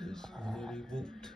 Jesus, I nearly walked.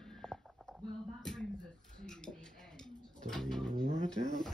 Don't lie down.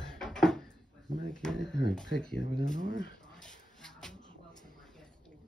Maggie, oh, Peggy over there.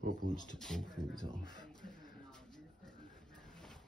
Bob wants to pull things off.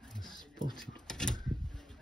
I spotted.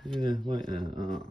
Yeah, wait there. Ah.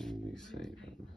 Let me see. them.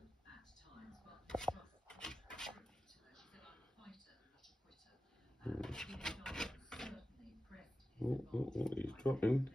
Oh, oh, oh, he's dropping.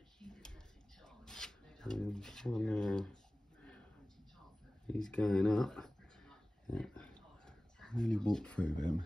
Um, one, uh, he's going up. Yeah. Really walked through them.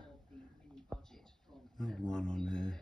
Another one on there.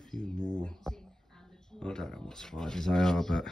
A few more. I don't know what spiders they are, but.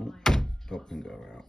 Oh, pop can go out.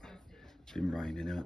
It's been raining out.